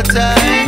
appetite.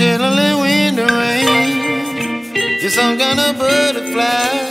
chilling in the rain. You're some kind of butterfly.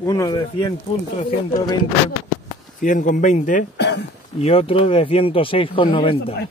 Uno de 100 puntos, 120, 100 con 20 y otro de 106 con 90.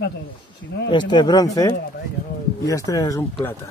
Este es bronce y este es un plata.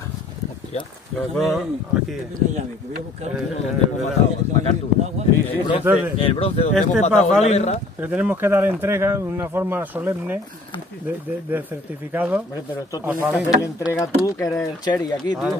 Los dos aquí. Eh, El bronce, Entonces, el bronce donde Este hemos la Pafalín le tenemos que dar entrega de una forma solemne de, de- de certificado. Pero esto que hacerle entrega tú, que eres el cherry aquí, tío.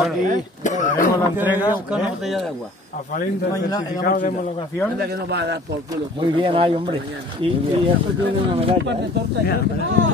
Aquí. Haremos la entrega una ¿eh? botella de agua. a Falín del certificado de homologación que nos va a dar por culo. Muy bien, ay, hombre. y, y esto tiene una medalla. ¿eh?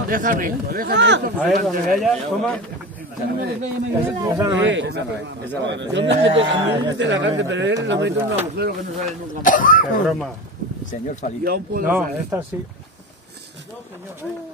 Déjame déjame. A ver, la medalla, toma. Esa no es. Yo me meto a mí me mete la cárcel, pero él lo mete en un agujero que no sale nunca más. Qué broma. Señor puedo No, salir. esta sí.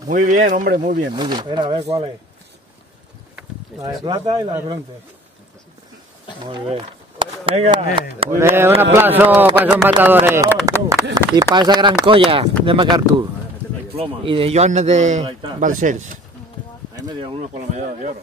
Muy bien, hombre, muy bien, muy bien. Espera, a ver cuál es. La de plata y la de bronce. Muy bien. Venga. muy bien. Eh, un aplauso para esos matadores y para esa gran colla de MacArthur y de Joan de Balcells. Ahí me dio uno con la medalla de oro.